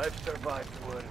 I've survived war.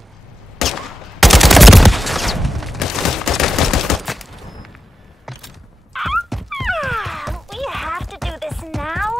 Ah, We have to do this now.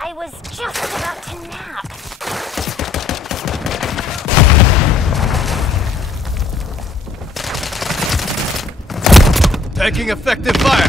I was just about to nap. Taking effective fire.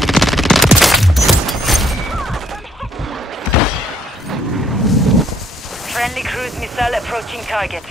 Friendly cruise missile approaching target.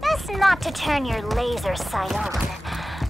Best not to turn your laser sight on.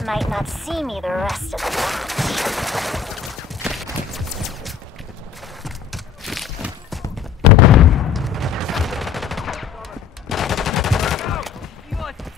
Might not see me the rest of the match.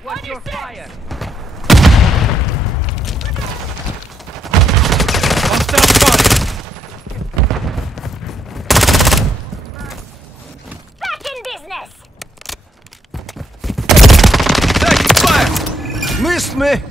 What's your fire? Missed me. Let's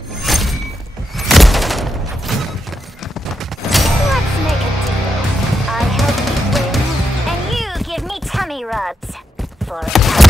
make a deal. I help you win, and you give me tummy rubs. For a count.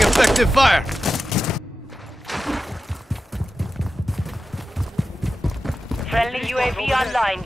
Effective fire. Friendly UAV online.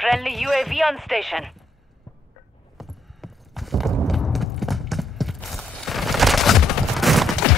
Friendly UAV on station.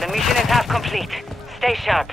The mission is half complete. Stay sharp.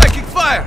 Taking fire.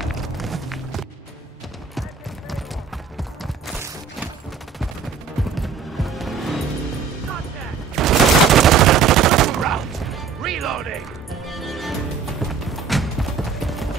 Reloading!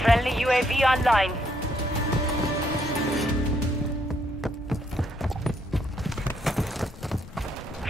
Friendly UAV online.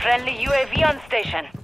Friendly UAV on station.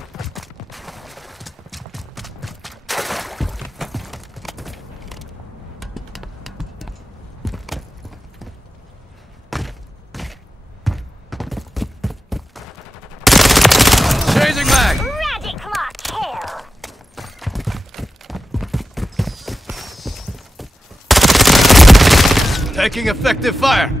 Taking effective fire.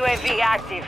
UAV active.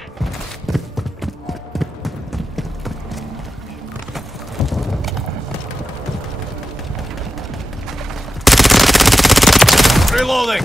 Reloading.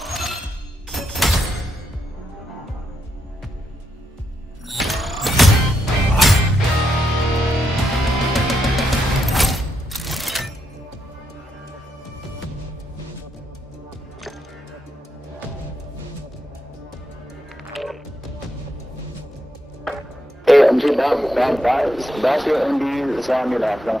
Basya Indi Zamil Aflam.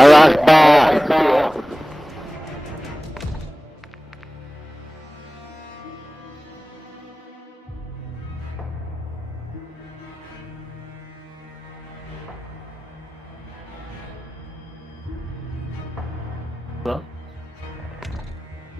Allah Akbar.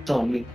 Zombie.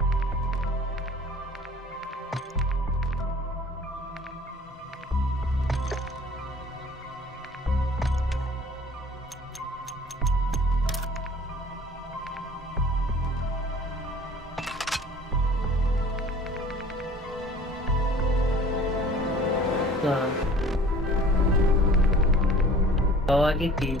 की चीज़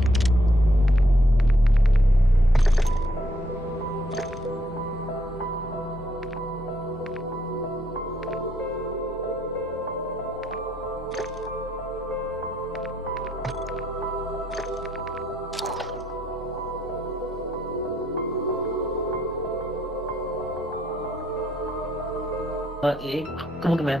呃，诶，怎么怎么样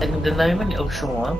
？And the name of the show one.